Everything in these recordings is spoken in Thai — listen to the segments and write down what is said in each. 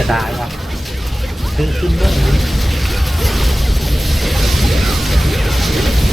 จะได้ว่ะขึ้นขึ้นด้วย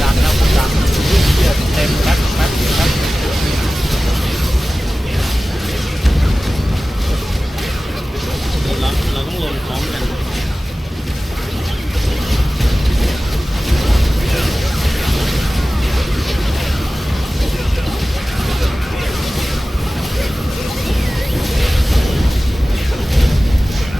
ดันแล้วดันวิ่งเลือดเต็มแป๊บแป๊บแป๊บ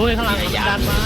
ฮ้ยข้างหลังดันมา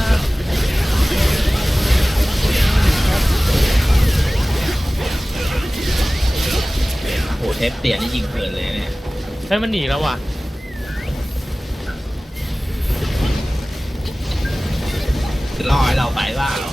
โอ้โหเทปเตียนี่ยิงเพลินเลยเนี่ยเฮ้ยมันหนีแล้วว่ะล่อให้เราไปว่าเรา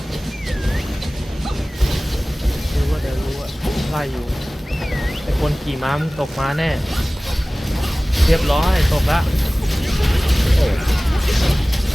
รู้ว่าเดี๋ยวรู้ว่าไล่อยู่ไอ้คนขี่ม้ามึงตกมาแน่ เรียบร้อยตกละ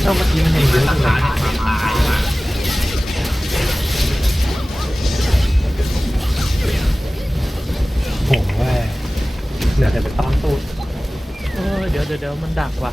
เอ้าเมื่อกี้มันยังเยอะอยู่เลยตายมาโอ้โหแม่เหลือแต่ไปต้อนตูดเออเดี๋ยวเดี๋ยวเดี๋ยวมันดักว่ะ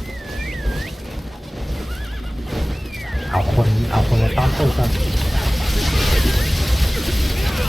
เอาคนเอาคนไปต้อนตูดก่อน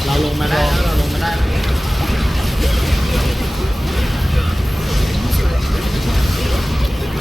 เราลงมาได้แล้วเราลงมาได้แล้ว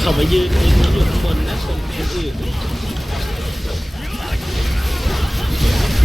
เขาไปยืนยืนอยู่ข้างบนนะคนคนอื่น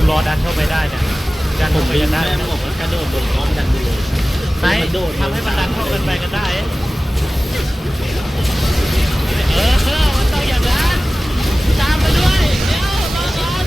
รอดันเข้าไปได้เนี่ยดันผเข้ามไปไปยัยังงได้ได้บอกว่ากระโดดลงพร้อมกันไปเลยไหนโดดทำให้มันดันเข้ากันไปกันได้ เอ๊ะเออเออมันต้องอย่างนั้นตามไปด้วยเดี๋ยวรอก่อน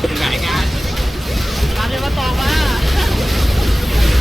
เป็นไงงานตามเดี๋ยวมาตอกมา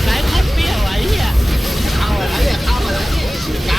ไหนโคตรเปรี้ยวไอ้เหี้ยเข้ามาแล้วเนี่ยเข้ามาแล้วกลาง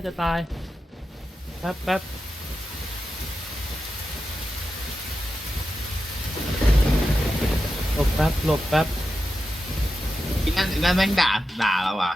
ยโอ้ยโอ้ยโอ้ยจะตาย แป๊บแป๊บหลบแป๊บหลบแป๊บที่นั่นนั่นแม่งด่าด่าเราอะ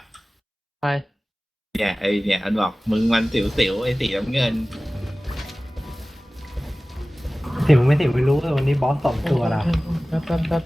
ไปเนี่ยไอเนี่ยมันบอกมึงมันสิวสิวๆไอสีน้ำเงิน สิวไม่สิวไม่รู้เลยวันนี้บอสสองตัวละแป๊บแป๊บแป๊บ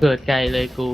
เกิดไกลเลยกู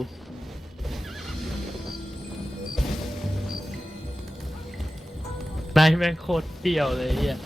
นายแม่งโคตรเปรี้ยวเลยไอ้เฮีย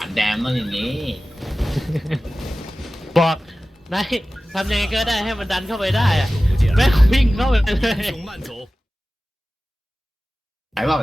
อันแดมต้องอย่างนี้ บอกนายทำยังไงก็ได้ให้มันดันเข้าไปได้อะแม่งวิ่งเข้าไปเลย 兄慢走。 ไหนบอ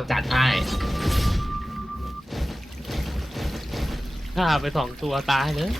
ฆ่าไปสองตัวตายเลย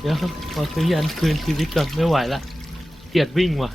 เดี๋ยวขอซื้อยันคืนชีวิตก่อนไม่ไหวละเกลียดวิ่งว่ะ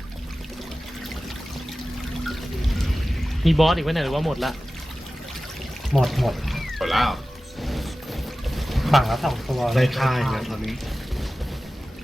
มีบอสอีกไหมเนี่ยหรือว่าหมดละ หมดหมดหมดแล้วฝั่งละสองตัวได้ค่ายเนี่ยตอนนี้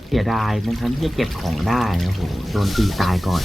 เสียดายทั้งๆที่จะเก็บของได้โอ้โหโดนตีตายก่อน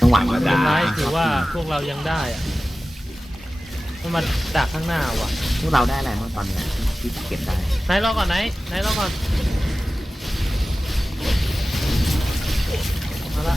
จังหวะธรรมมันดาสุดท้ายถือว่าพวกเรายังได้อะ มันมาดักข้างหน้าว่ะพวกเราได้อะไรบ้างตอนเนี้ยที่ที่เก็บได้ไหนรอก่อนไหนไหนรอก่อนมาละ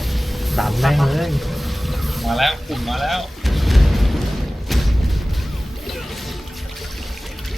ดันแม่งเลยมาแล้วกลุ่มมาแล้ว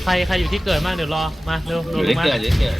ใครใครอยู่ที่เกิดมากเดี๋ยวรอมาเร็วอเร็วยู่ลได้งมาเกิดได้เกิด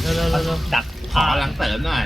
เร็วเร็วเร็วเร็วจัดขอหลังเสริมหน่อย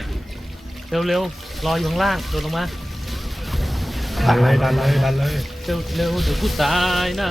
เร็วเร็วรออยู่ข้างล่างโดดลงมา ดันเลยดันเลยดันเลยเร็วเร็วเดี๋ยวกูตายนะ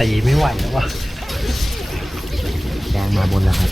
ตีไม่ไหวแล้วว่ะแดงมาบนแล้วครับ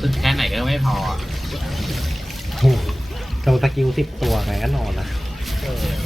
ซึ่งแค่ไหนก็ไม่พอ โอ้โหเราสกิลสิบตัวไงก็นอนนะ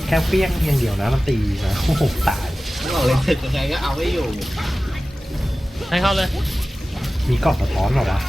แค่เปี้ยงอย่างเดียวนะมันตีนะโอ้โหตายบอกเลยถึกยังไงก็เอาไม่อยู่ให้เข้าเลยมีกรอบสะท้อนเหรอวะ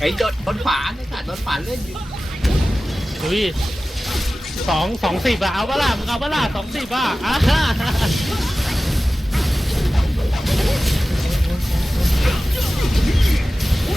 ไอ้โดดบนฝาไอ้สัตว์โดนฝาเล่นอยู่อุ้ยสองสองสิบอะเอาปะล่ะมึงเอาปะล่ะสองสิบอะอะ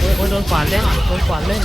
นขวานเล่นโดนขวานเล่น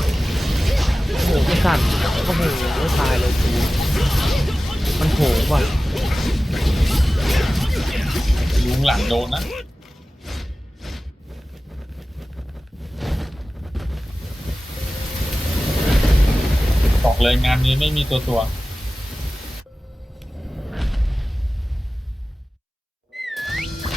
โอ้โหไอ้สัตว์โอ้โหไม่ตายเลยกูมันโหงว่ะลุงหลังโดนนะบอกเลยงานนี้ไม่มีตัวตัว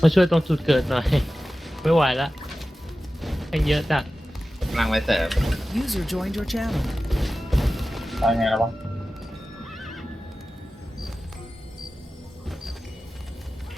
มาช่วยตรงจุดเกิดหน่อย ไม่ไหวละ แม่งเยอะจัด นั่งไว้เสริม User joined your channel. ตายไงแล้ววะ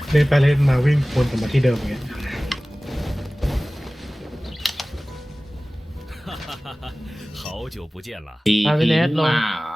เล่นไปเล่นมาวิ่งวนกลับมาที่เดิมอย่างเงี้ย 好久不见了。 ดี พาไปเนสลง มาเหรอ เ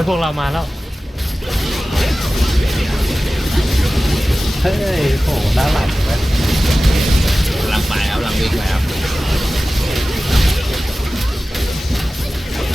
แล้วพวกเรามาแล้ว เฮ้ยโหด้านหลังเว้ยกำลังไปครับกำลังวิ่งไปครับ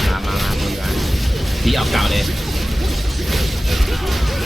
มามามาดีมาพี่ออกเก่าเลย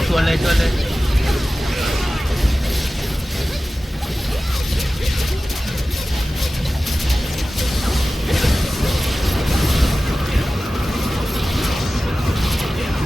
ชวนเลยชวนเลย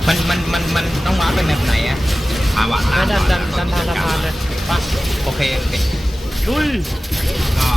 มันมันมันมันต้องว้าร์ปเป็นแบบไหนอะอาหวานไม่ดันดันดันทางสะพานเลยปะโอเคโอเคลุยก็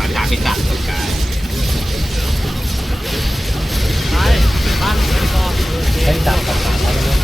อาชาพิจัดตัวกายไปปั้นต่อโอเคให้ดับกับหลังแล้วไม่รู้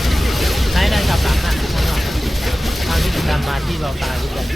ไหนดันกลับหลังอะทางหลังทางที่ดันมาที่เราตายด้วยกัน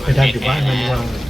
ไปดันอยู่บ้านมันวางโ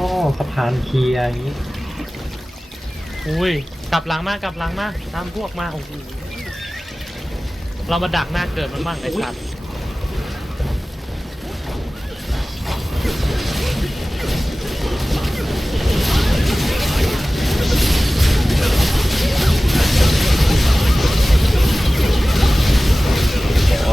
อ้สะพานเคลียร์อย่างนี้อุ้ยกลับหลังมากกลับหลังมากตามพวกมาโอ้โหเรามาดักหน้าเกิดมันบ้างไอ้สัตว์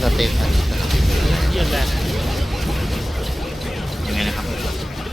แต้มสเตตัสเยี่ยมแหละยังไงนะครับ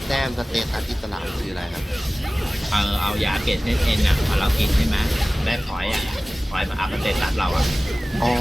แต้มสเตตัสอิสระคืออะไรครับ เออเอายาเกล็ดเส้นเอ็นอะพอเรากินใช่ไหมได้พอยต์อะพอยต์มาอัพสเตตัสเราอะ อ๋อ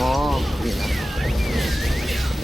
ผมเห็นแล้ว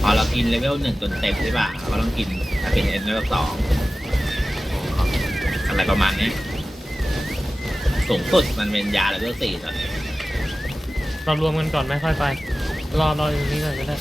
พอเรากินเลเวลหนึ่งจนเต็มใช่ป่ะเราก็ต้องกินถ้าเป็นเอ็นเลเวลสองอะไรประมาณนี้สูงสุดมันเป็นยาเลเวลสี่ตอนนี้เรารวมกันก่อนไหมค่อยไป รอรออย่างนี้ก่อนก็ได้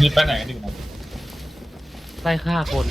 นี่ไปไหนกันถึงนะไล่ฆ่าคน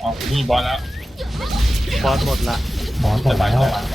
อ๋อมีบอลแล้วบอสหมดละหมอนหมจะดไปแล้วเข้าหลังไป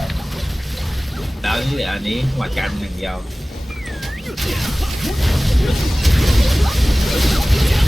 แล้วที่เหลืออันนี้หวัดกันหนึ่างเดียว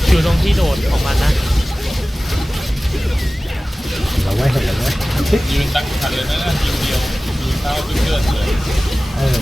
อยู่ตรงที่โดดของมันนะ เราไว้เห็นแล้วเว้ยยืนตั้งขันเลยนะยิงเดียวยิงเข้าขึ้นเลือดเลยเออ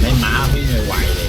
ไม่ม้าวิ่งไม่ไหวเลย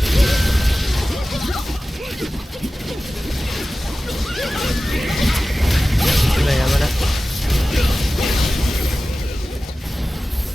เลยนะมันนะ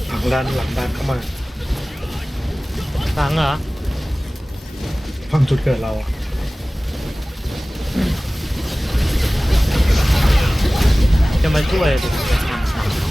หลังดันหลังดันเข้ามาหลังเหรอฝั่งจุดเกิดเราอะจะมาช่วยดิ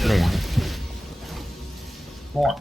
เลยอะ หมด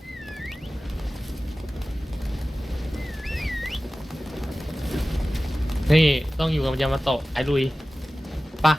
นี่ต้องอยู่กับยามาโตะไอ้ลุยปะ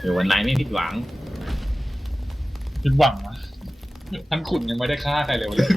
อยู่วันไหนไม่ผิดหวังผิดหวังนะท่านขุนยังไม่ได้ฆ่าใครเลยวันนี้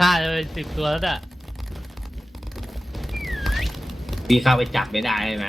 ฆ่าจะเป็นสิบตัวแล้วอะพี่เข้าไปจับไม่ได้ใช่ไหม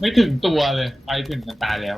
ไม่ถึงตัวเลย ไปถึงมันตายแล้ว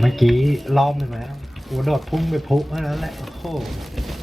เมื่อกี้รอบหนึ่งแล้ว กูโดดพุ่งไปพุกเท่านั้นแหละ โอ้โห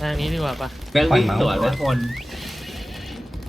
ทางนี้ดีกว่าปะแม่งวิ่งปล่อยเมาส์สวนแล้วคน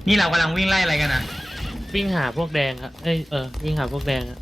นี่เรากำลังวิ่งไล่อะไรกันอะวิ่งหาพวกแดงครับเอ้ยเออวิ่งหาพวกแดงอะ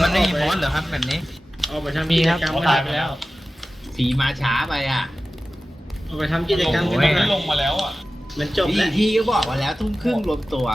มันไม่มีบอสเหรอครับแบบนี้เอาไปทำมีกิคจรับกรรมตายไปแล้วสีมาช้าไปอะเอาไปทำกิจกรรมลกังนไม่บ้างลงมาแล้วอะ มันจบพี่แล้วพี่ก็บอกมาแล้วทุ่มครึ่งรวมตัว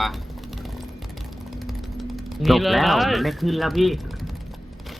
จนี่บเลยแล้วมันไม่ขึ้นแล้วพี่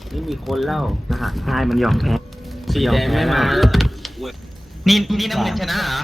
ไม่มีคนแล้วทหารชายมันยอมแพ้สีแดงไม่มานี่นี่น้ำเงินชนะเหรอ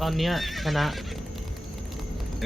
ตอนเนี้ยชนะ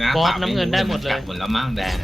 นะบอสปรับน้ำเงินได้หมดเลย กลับหมดแล้วมั่งแดง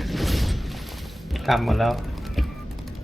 กำหมดแล้ว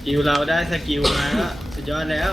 กิวเราได้สกิลมาก็สุดยอดแล้ว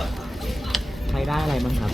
ใครได้อะไรบ้างครับ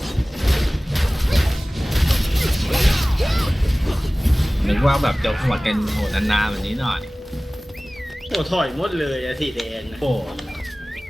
นึกว่าแบบจะหวดกันโหดนานๆแบบนี้หน่อย โอ้ถอยหมดเลยอะสีแดงนะโอ้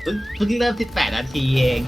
เพิ่งเพิ่งเริ่ม 18 นาทีเอง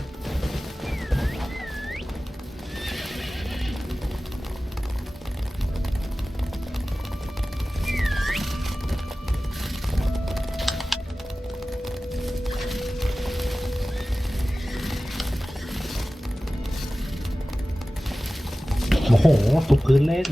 โอ้โหตุกพื้นเล่น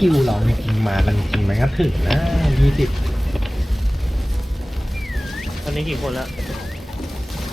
กิวเราจริงๆมากันจริงๆมันก็ถึงนะยี่สิบตอนนี้กี่คนแล้ว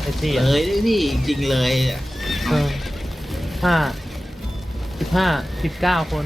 ไอ้สี่อะเลยนี่จริงๆเลย เออห้าสิบห้าสิบเก้าคน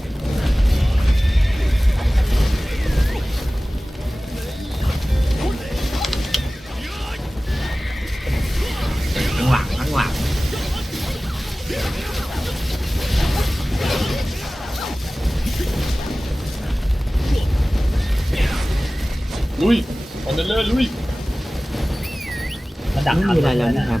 ไม่มีอะไรแล้วนะครับ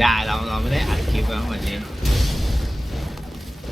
ได้เราเราไม่ได้อัดคลิปแล้ววันนี้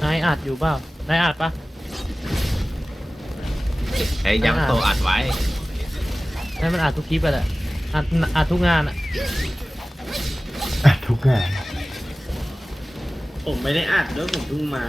นายอัดอยู่เปล่านายอัดปะไอ้ย้ำโตอัดไว้นายมันอัดทุกคลิปไปแหละอัดอัดทุกงานอะอะทุกงานผมไม่ได้อัดด้วยผมเพิ่งมา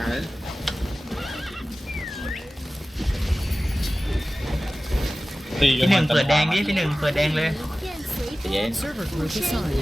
ตีกัพี่หนึ่งมาเปิดแดงดิพี่หนึ่งเปิดแดงเลย เย็น Server group assigned.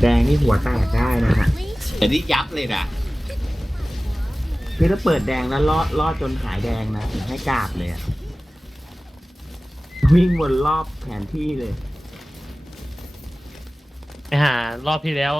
แดงนี่หัวแตกได้นะฮะเดี๋ยวนี้ยับเลยนะคือถ้าเปิดแดงแล้วลอดลอดจนหายแดงนะถึงให้กราบเลยอะวิ่งวนรอบแผนที่เลยไปหารอบที่แล้ว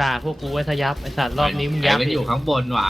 ด่าพวกกูไว้ทะยับไอสัตว์รอบนี้มึงยับไอ้มันอยู่ข้างบนว่ะ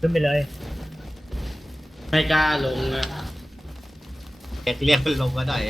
ขึ้นไปเลย ไม่กล้าลงอะเรียกเรียกมันลงมาหน่อย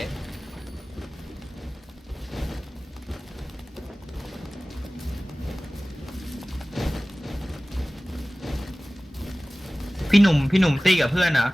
พี่หนุ่มพี่หนุ่มตีกับเพื่อนเหรอ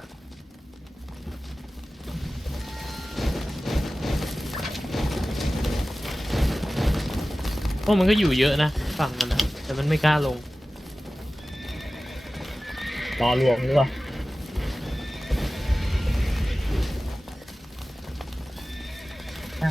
พวกมันก็อยู่เยอะนะฝั่งมันอะแต่มันไม่กล้าลง รอรวมหรือเปล่า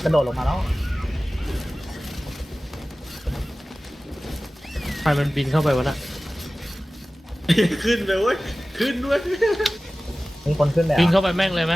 กระโดดลงมาแล้วใครมันบินเข้าไปวะน่ะ ขึ้นเลยเว้ย ขึ้นด้วยบินเข้าไปแม่งเลยไหม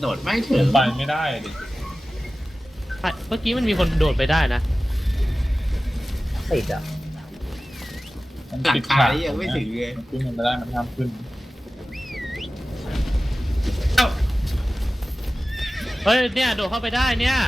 โดดไม่ถึลงงไปไม่ได้ดิใช่เมื่อกี้มันมีคนโดดไปได้นะมันหลังติดคาขายังไม่ถึงเลยมันขึ้นมันไม่ได้มันห้ามขึ้นเฮ้ยเนี่ยโดดเข้าไปได้เนี่ย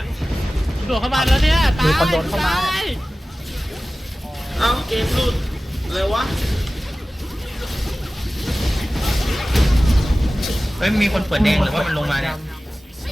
โดดเข้ามาแล้วเนี่ยตายมีคนโดนเข้ามาเอ้าเกมหลุดเลยวะ เฮ้ยมีคนเปิดแดงหรือว่ามันลงมาเนี่ย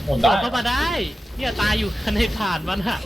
หมดโดได้ดเข้ามาได้ เนี่ยตายอยู่ในฐานมันอะ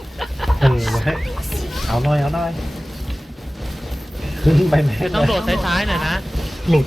เออเว้ยเอาหน่อยเอาหน่อยขึ้นไปแม่จะต้องโดดซ้ายๆหน่อยนะหลุด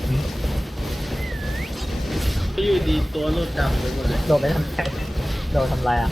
อยู่ดีตัวรถดำไปหมดเลยโดดไปทำโดดทำไรอะ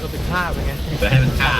ก็เป็นภาพเป็นไงเพื่อให้มันฆ่า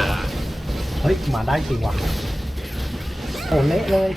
เฮ้ยมาได้จริงว่ะโอ้เละเลย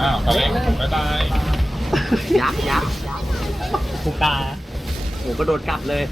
อ้าวตะเล่นไม่ได้ยักษ์ยักษ์กู กาโอ้ก็โดดกลับเลย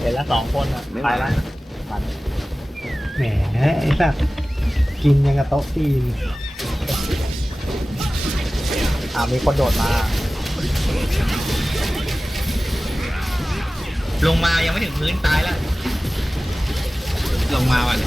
เห็นแล้วสองคนอะไม่ไหวแล้วแหมไอ้สัตว์กินยังกับโต๊ะจีนอ่ามีคนโดดมาลงมายังไม่ถึงพื้นตายแล้วลงมาวัน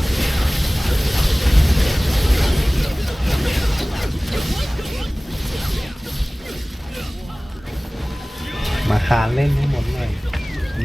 คานเล่นให้หมดหน่อย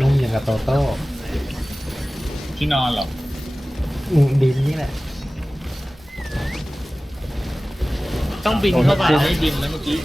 นุ่มยังกับโตโต้ที่นอนเหรออืมดินนี่แหละ ต้องบินเข้าไปกูไม่บินแล้วเมื่อกี้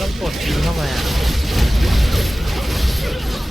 ต้องกดบินเข้าไปอะ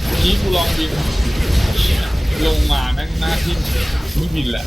เมื่อกี้กูลองบิน ลงมาแม่งหน้าทิ่มไม่บินแหละ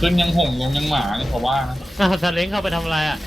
ขึ้นยังหงลงยังหมาเนี่ยเพราะว่านะอ้าวซาเล้งเข้าไปทำอะไรอะ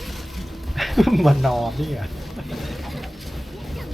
มันนอนนี่อะ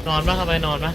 นอนปะเข้าไปนอนปะ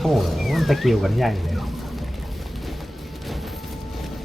โอ้โหมันสกิลกันใหญ่เลย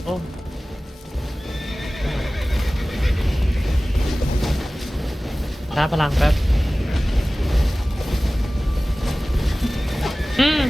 โอ้ชาร์จพลังแป๊บอืม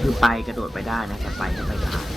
คือไปกระโดดไปได้นะแต่ไปก็ไปได้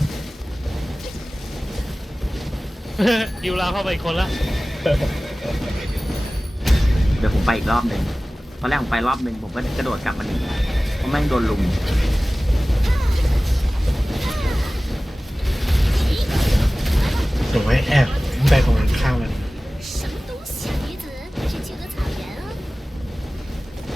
ดิวลาเข้าไปอีกคนละ เดี๋ยวผมไปอีกรอบหนึ่งตอนแรกผมไปรอบหนึ่งผมก็กระโดดกลับมาหนีเพราะแม่งโดนลุม เดี๋ยวไว้แอบไปตรงข้างมัน 什么东西啊，女子？是企鹅草原啊！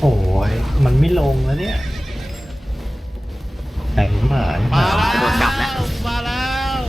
โอ้ยมันไม่ลงแล้วเนี่ยไ หนหมาเนี่ยมาแล้วกระโดดกลับแล้วมาแล้ว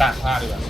ตากผ้าดีกว่า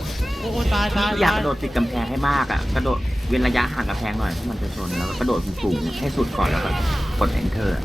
โอ้โหตายตายอยากตายกระโดดติดกำแพงให้มากอะกระโดดเว้นระยะห่างกำแพงหน่อยเพราะมันจะชนแล้วก็กระโดดสูงๆให้สุดก่อนแล้วก็กด enter อะ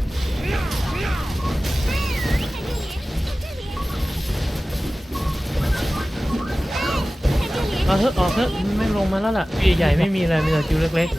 เอาเถอะเอาเถอะไม่ลงมาแล้วล่ะพี่ใหญ่ๆไม่มีอะไรมีแต่คิวเล็ก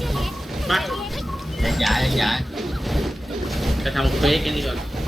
มาย้ายย้ายจะทำเฟซกันดีกว่าๆ